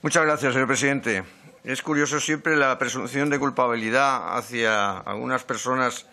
Muchas gracias, señor presidente. Es curioso siempre la presunción de culpabilidad hacia algunas personas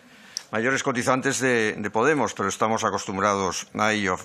mayores cotizantes de, de, Podemos, pero estamos acostumbrados a ello.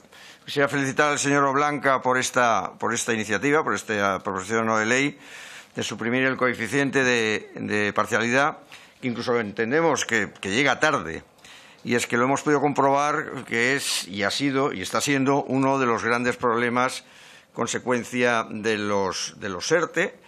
Quisiera felicitar al señor Blanca por esta, por esta iniciativa, por esta proposición de ley, de suprimir el coeficiente de, de parcialidad, que incluso entendemos que, que llega tarde. Y es que lo hemos podido comprobar que es y ha sido y está siendo uno de los grandes problemas consecuencia de los, de los ERTE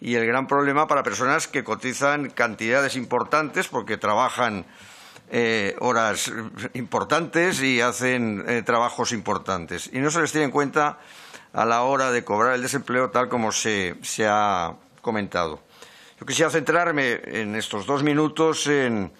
y el gran problema para personas que cotizan cantidades importantes porque trabajan eh, horas importantes y hacen eh, trabajos importantes. Y no se les tiene en cuenta a la hora de cobrar el desempleo tal como se, se ha comentado. Yo quisiera centrarme en estos dos minutos en,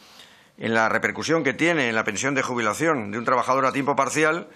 en la repercusión que tiene en la pensión de jubilación de un trabajador a tiempo parcial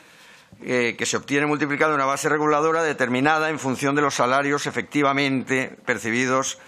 eh, que se obtiene multiplicado una base reguladora determinada en función de los salarios efectivamente percibidos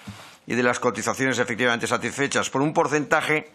y de las cotizaciones efectivamente satisfechas por un porcentaje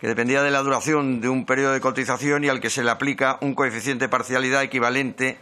que dependía de la duración de un periodo de cotización y al que se le aplica un coeficiente de parcialidad equivalente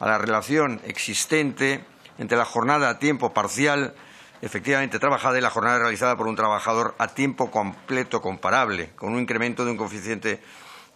a la relación existente entre la jornada a tiempo parcial efectivamente trabajada y la jornada realizada por un trabajador a tiempo completo comparable, con un incremento de un coeficiente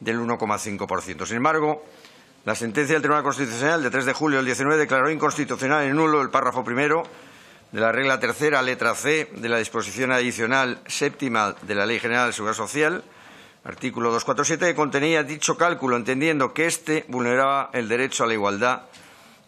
del 1,5%. Sin embargo, la sentencia del Tribunal Constitucional de 3 de julio del 19 declaró inconstitucional en nulo el párrafo primero de la regla tercera, letra C, de la disposición adicional séptima de la Ley General de Seguridad Social, artículo 247, que contenía dicho cálculo, entendiendo que éste vulneraba el derecho a la igualdad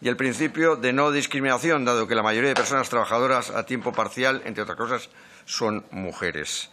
y el principio de no discriminación, dado que la mayoría de personas trabajadoras a tiempo parcial, entre otras cosas, son mujeres.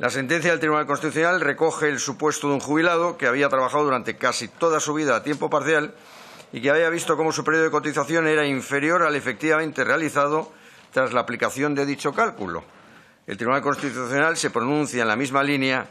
La sentencia del Tribunal Constitucional recoge el supuesto de un jubilado que había trabajado durante casi toda su vida a tiempo parcial y que había visto cómo su periodo de cotización era inferior al efectivamente realizado tras la aplicación de dicho cálculo. El Tribunal Constitucional se pronuncia en la misma línea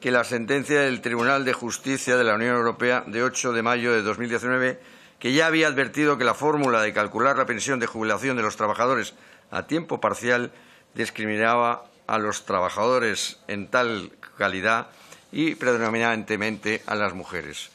que la sentencia del Tribunal de Justicia de la Unión Europea de 8 de mayo de 2019, que ya había advertido que la fórmula de calcular la pensión de jubilación de los trabajadores a tiempo parcial discriminaba a los trabajadores en tal calidad y predominantemente a las mujeres.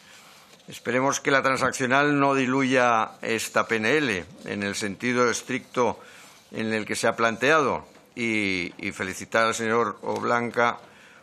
Esperemos que la transaccional no diluya esta PNL en el sentido estricto en el que se ha planteado y, y felicitar al señor Oblanca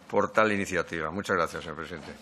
por tal iniciativa. Muchas gracias, señor presidente.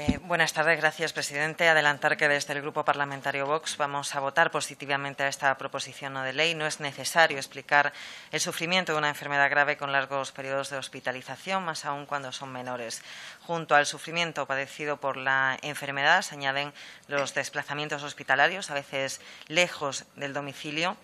Eh, buenas tardes, gracias, presidente. Adelantar que desde el Grupo Parlamentario Vox vamos a votar positivamente a esta proposición no de ley. No es necesario explicar el sufrimiento de una enfermedad grave con largos periodos de hospitalización, más aún cuando son menores. Junto al sufrimiento padecido por la enfermedad se añaden los desplazamientos hospitalarios, a veces lejos del domicilio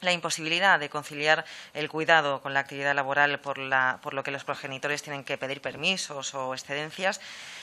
la imposibilidad de conciliar el cuidado con la actividad laboral por, la, por, lo que los progenitores tienen que pedir permisos o excedencias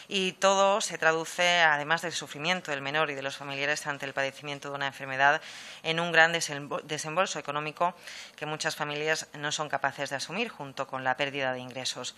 y todo se traduce, además del sufrimiento del menor y de los familiares ante el padecimiento de una enfermedad, en un gran desembolso económico que muchas familias no son capaces de asumir junto con la pérdida de ingresos.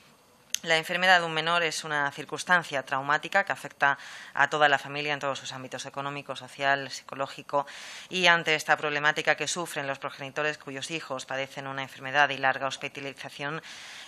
La enfermedad de un menor es una circunstancia traumática que afecta a toda la familia en todos sus ámbitos económico, social, psicológico y ante esta problemática que sufren los progenitores cuyos hijos padecen una enfermedad y larga hospitalización,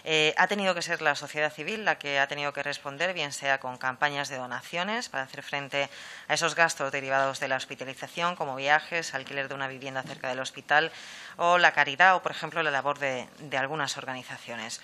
eh, ha tenido que ser la sociedad civil la que ha tenido que responder, bien sea con campañas de donaciones para hacer frente a esos gastos derivados de la hospitalización, como viajes, alquiler de una vivienda cerca del hospital o la caridad o, por ejemplo, la labor de algunas organizaciones.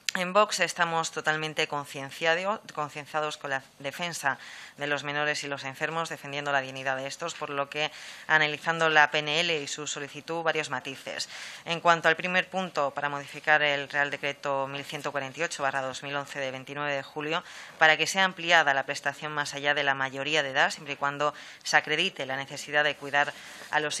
En Vox estamos totalmente concienciados con la defensa de los menores y los enfermos, defendiendo la dignidad de estos, por lo que, analizando la PNL y su solicitud, varios matices. En cuanto al primer punto, para modificar el Real Decreto 1148-2011 de 29 de julio, para que sea ampliada la prestación más allá de la mayoría de edad, siempre y cuando se acredite la necesidad de cuidar a los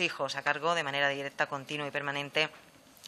hijos a cargo de manera directa, continua y permanente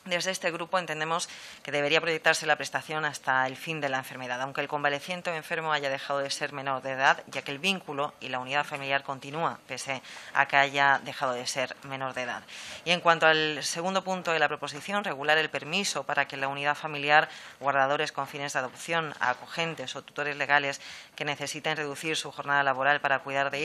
desde este grupo entendemos que debería proyectarse la prestación hasta el fin de la enfermedad, aunque el convaleciente o enfermo haya dejado de ser menor de edad, ya que el vínculo y la unidad familiar continúa pese a que haya dejado de ser menor de edad. Y en cuanto al segundo punto de la proposición, regular el permiso para que la unidad familiar, guardadores con fines de adopción, acogentes o tutores legales que necesiten reducir su jornada laboral para cuidar de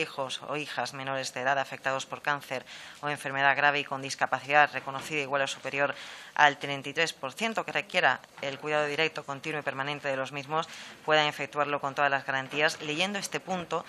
hijos o hijas menores de edad afectados por cáncer o enfermedad grave y con discapacidad reconocida igual o superior al 33% que requiera el cuidado directo, continuo y permanente de los mismos, puedan efectuarlo con todas las garantías. Leyendo este punto,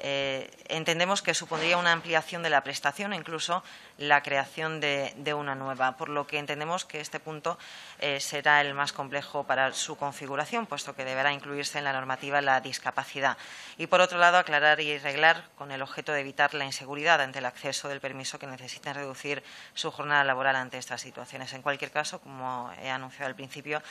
eh, entendemos que supondría una ampliación de la prestación, incluso la creación de, una nueva, por lo que entendemos que este punto eh, será el más complejo para su configuración, puesto que deberá incluirse en la normativa la discapacidad. Y, por otro lado, aclarar y arreglar con el objeto de evitar la inseguridad ante el acceso del permiso que necesiten reducir su jornada laboral ante estas situaciones. En cualquier caso, como he anunciado al principio,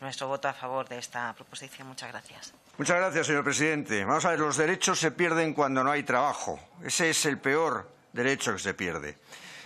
nuestro voto a favor de esta proposición. Muchas gracias. Muchas gracias, señor presidente. Vamos a ver, los derechos se pierden cuando no hay trabajo. Ese es el peor derecho que se pierde.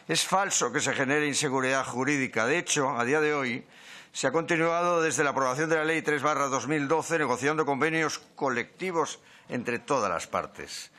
Es falso que se genere inseguridad jurídica. De hecho, a día de hoy, se ha continuado desde la aprobación de la Ley 3 2012 negociando convenios colectivos entre todas las partes.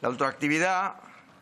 La ultraactividad,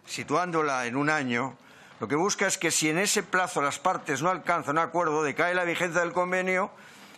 situándola en un año, lo que busca es que si en ese plazo las partes no alcanzan un acuerdo, decae la vigencia del convenio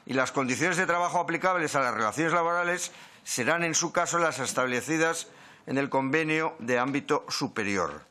y las condiciones de trabajo aplicables a las relaciones laborales serán, en su caso, las establecidas en el convenio de ámbito superior.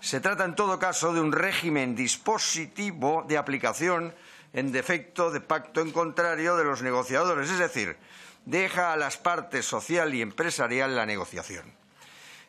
Se trata, en todo caso, de un régimen dispositivo de aplicación en defecto de pacto en contrario de los negociadores, es decir, deja a las partes social y empresarial la negociación.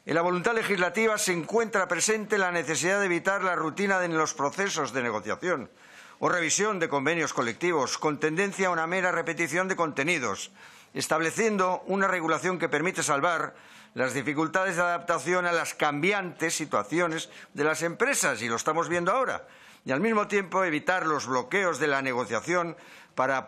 En la voluntad legislativa se encuentra presente la necesidad de evitar la rutina en los procesos de negociación o revisión de convenios colectivos con tendencia a una mera repetición de contenidos, estableciendo una regulación que permite salvar las dificultades de adaptación a las cambiantes situaciones de las empresas, y lo estamos viendo ahora, y al mismo tiempo evitar los bloqueos de la negociación para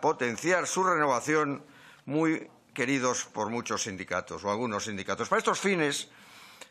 potenciar su renovación, muy queridos por muchos sindicatos o algunos sindicatos. Para estos fines,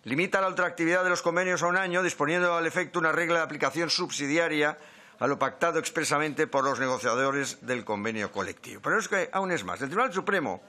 limita la ultraactividad de los convenios a un año, disponiendo al efecto una regla de aplicación subsidiaria a lo pactado expresamente por los negociadores del convenio colectivo. Pero es que aún es más. El Tribunal Supremo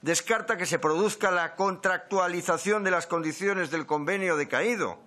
descarta que se produzca la contractualización de las condiciones del convenio decaído.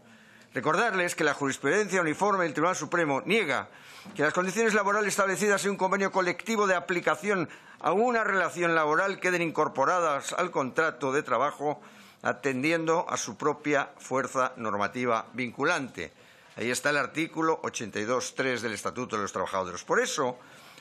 Recordarles que la jurisprudencia uniforme del Tribunal Supremo niega que las condiciones laborales establecidas en un convenio colectivo de aplicación a una relación laboral queden incorporadas al contrato de trabajo atendiendo a su propia fuerza normativa vinculante. Ahí está el artículo 82.3 del Estatuto de los Trabajadores. Por eso,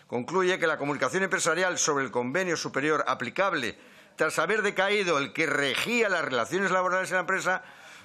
concluye que la comunicación empresarial sobre el convenio superior aplicable tras haber decaído el que regía las relaciones laborales en la empresa,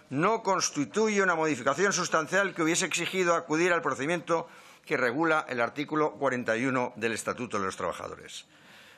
no constituye una modificación sustancial que hubiese exigido acudir al procedimiento que regula el artículo 41 del Estatuto de los Trabajadores.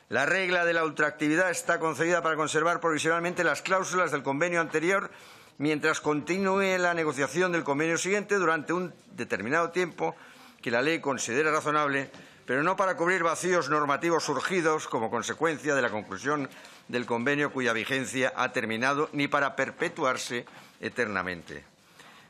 La regla de la ultraactividad está concebida para conservar provisionalmente las cláusulas del convenio anterior mientras continúe la negociación del convenio siguiente durante un determinado tiempo que la ley considera razonable, pero no para cubrir vacíos normativos surgidos como consecuencia de la conclusión del convenio cuya vigencia ha terminado ni para perpetuarse eternamente.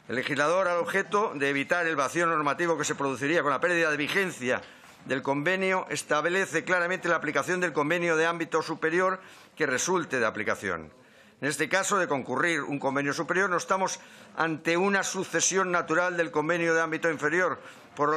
El legislador, al objeto de evitar el vacío normativo que se produciría con la pérdida de vigencia del convenio, establece claramente la aplicación del convenio de ámbito superior que resulte de aplicación. En este caso, de concurrir un convenio superior, no estamos ante una sucesión natural del convenio de ámbito inferior por,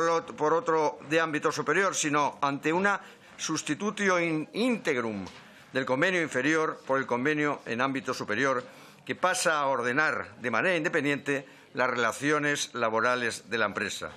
otro de ámbito superior, sino ante una sustitutio in integrum del convenio inferior por el convenio en ámbito superior, que pasa a ordenar de manera independiente las relaciones laborales de la empresa.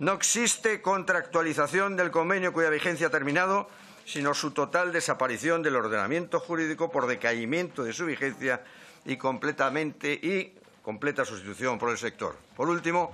No existe contractualización del convenio cuya vigencia ha terminado, sino su total desaparición del ordenamiento jurídico por decaimiento de su vigencia y completamente y completa sustitución por el sector. Por último,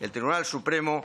el Tribunal Supremo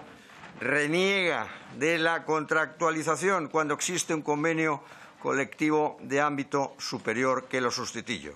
reniega de la contractualización cuando existe un convenio colectivo de ámbito superior que lo sustituyo.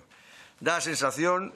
Da sensación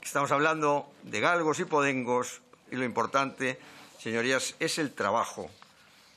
que estamos hablando de galgos y podengos y lo importante, señorías, es el trabajo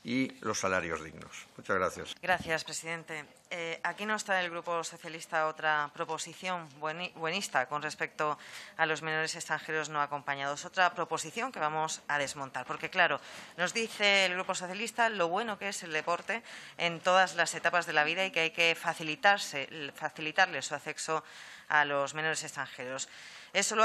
y los salarios dignos. Muchas gracias. Gracias, presidente. Eh, aquí no está el Grupo Socialista otra proposición buenista con respecto a los menores extranjeros no acompañados. Otra proposición que vamos a desmontar. Porque, claro, nos dice el Grupo Socialista lo bueno que es el deporte en todas las etapas de la vida y que hay que facilitarse, facilitarle su acceso a los menores extranjeros. Eso lo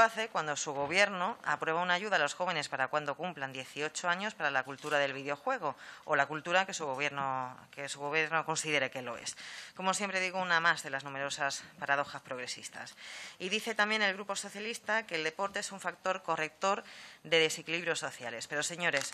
hace cuando su Gobierno aprueba una ayuda a los jóvenes para cuando cumplan 18 años para la cultura del videojuego o la cultura que su Gobierno, que su gobierno considere que lo es. Como siempre digo, una más de las numerosas paradojas progresistas. Y dice también el Grupo Socialista que el deporte es un factor corrector de desequilibrios sociales. Pero, señores,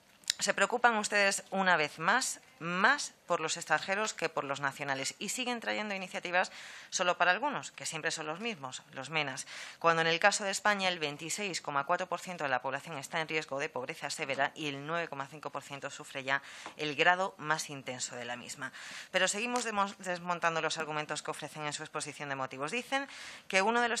se preocupan ustedes una vez más más por los extranjeros que por los nacionales y siguen trayendo iniciativas solo para algunos, que siempre son los mismos, los menas, cuando en el caso de España el 26,4% de la población está en riesgo de pobreza severa y el 9,5% sufre ya el grado más intenso de la misma. Pero seguimos desmontando los argumentos que ofrecen en su exposición de motivos. Dicen que uno de los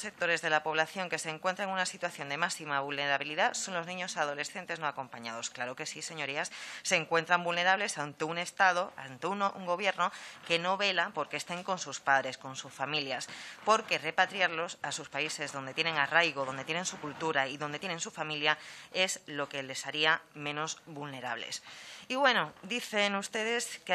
sectores de la población que se encuentra en una situación de máxima vulnerabilidad son los niños adolescentes no acompañados. Claro que sí, señorías, se encuentran vulnerables ante un Estado, un gobierno que no vela porque estén con sus padres, con sus familias, porque repatriarlos a sus países donde tienen arraigo, donde tienen su cultura y donde tienen su familia es lo que les haría menos vulnerables. Y bueno, dicen ustedes que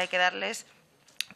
hay que darles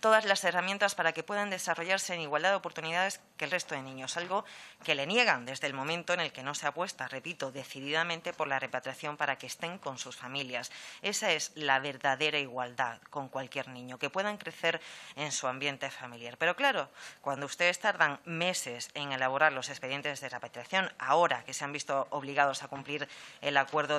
todas las herramientas para que puedan desarrollarse en igualdad de oportunidades que el resto de niños, algo que le niegan desde el momento en el que no se apuesta, repito, decididamente por la repatriación para que estén con sus familias. Esa es la verdadera igualdad con cualquier niño, que puedan crecer en su ambiente familiar. Pero claro, cuando ustedes tardan meses en elaborar los expedientes de repatriación, ahora que se han visto obligados a cumplir el acuerdo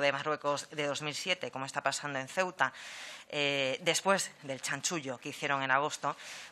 de Marruecos de 2007, como está pasando en Ceuta, eh, después del chanchullo que hicieron en agosto,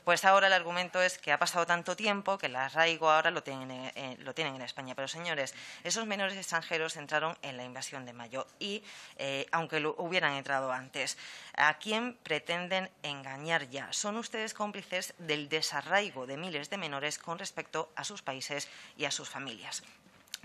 pues ahora el argumento es que ha pasado tanto tiempo que el arraigo ahora lo tienen, eh, lo tienen en España. Pero señores, esos menores extranjeros entraron en la invasión de mayo y, eh, aunque lo hubieran entrado antes, ¿a quién pretenden engañar ya? Son ustedes cómplices del desarraigo de miles de menores con respecto a sus países y a sus familias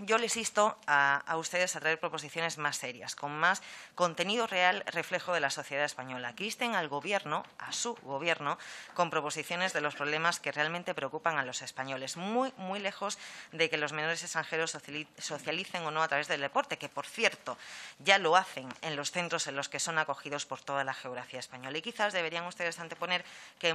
yo les insto a, ustedes a traer proposiciones más serias, con más contenido real reflejo de la sociedad española, que insten al Gobierno, a su Gobierno, con proposiciones de los problemas que realmente preocupan a los españoles, muy, muy lejos de que los menores extranjeros socialicen o no a través del deporte, que, por cierto, ya lo hacen en los centros en los que son acogidos por toda la geografía española. Y quizás deberían ustedes anteponer que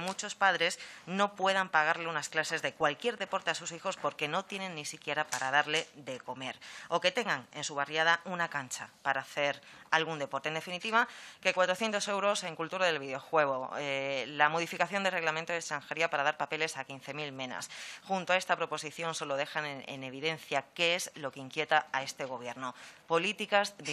muchos padres no puedan pagarle unas clases de cualquier deporte a sus hijos porque no tienen ni siquiera para darle de comer o que tengan en su barriada una cancha para hacer algún deporte. En definitiva, que 400 euros en cultura del videojuego, eh, la modificación del reglamento de extranjería para dar papeles a 15.000 menas. Junto a esta proposición solo dejan en, evidencia qué es lo que inquieta a este Gobierno. Políticas de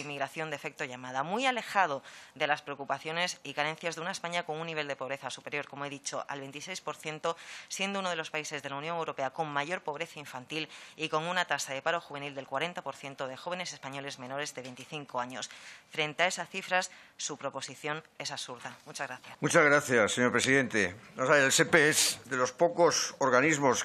inmigración de efecto llamada, muy alejado de las preocupaciones y carencias de una España con un nivel de pobreza superior, como he dicho, al 26%, siendo uno de los países de la Unión Europea con mayor pobreza infantil y con una tasa de paro juvenil del 40% de jóvenes españoles menores de 25 años. Frente a esas cifras, su proposición es absurda. Muchas gracias. Muchas gracias, señor presidente. el SEPE es de los pocos organismos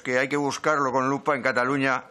que hay que buscarlo con lupa en Cataluña,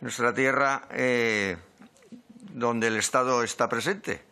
nuestra tierra, eh, donde el Estado está presente.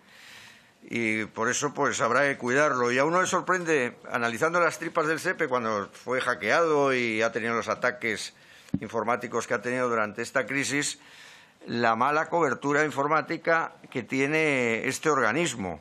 Y por eso pues habrá que cuidarlo. Y a uno le sorprende, analizando las tripas del SEPE, cuando fue hackeado y ha tenido los ataques informáticos que ha tenido durante esta crisis, la mala cobertura informática que tiene este organismo.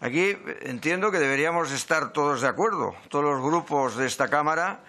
Aquí entiendo que deberíamos estar todos de acuerdo, todos los grupos de esta Cámara,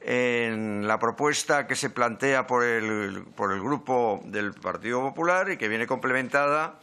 en la propuesta que se plantea por el, por el Grupo del Partido Popular y que viene complementada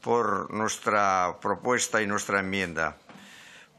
por nuestra propuesta y nuestra enmienda.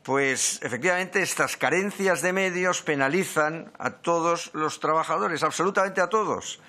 Pues efectivamente estas carencias de medios penalizan a todos los trabajadores, absolutamente a todos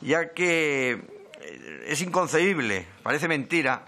ya que eh, es inconcebible, parece mentira,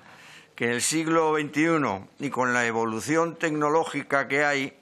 que en el siglo XXI y con la evolución tecnológica que hay,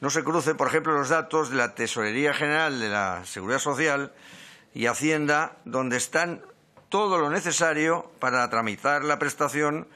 no se crucen, por ejemplo, los datos de la Tesorería General de la Seguridad Social y Hacienda, donde están todo lo necesario para tramitar la prestación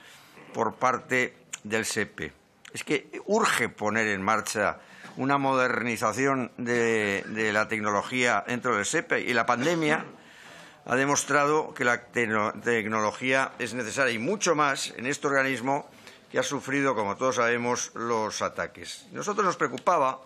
por parte del SEPE. Es que urge poner en marcha una modernización de, la tecnología dentro del SEPE y la pandemia ha demostrado que la tecnología es necesaria y mucho más en este organismo que ha sufrido, como todos sabemos, los ataques. Nosotros nos preocupaba,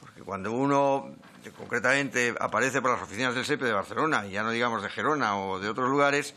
porque cuando uno concretamente aparece por las oficinas del SEPE de Barcelona, y ya no digamos de Gerona o de otros lugares,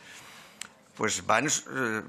pues van eh,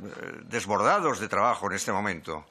desbordados de trabajo en este momento.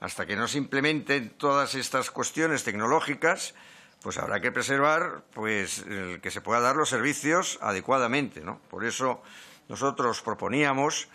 Hasta que no se implementen todas estas cuestiones tecnológicas, pues habrá que preservar pues el que se pueda dar los servicios adecuadamente, ¿no? Por eso nosotros proponíamos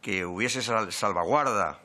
que hubiese salvaguarda,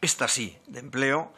esta sí, de empleo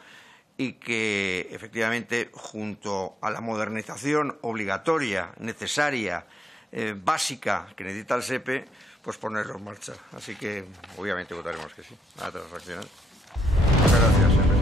y que efectivamente junto a la modernización obligatoria, necesaria, eh, básica que necesita el SEPE, pues ponerlo en marcha. Así que obviamente votaremos que sí a. Muchas gracias.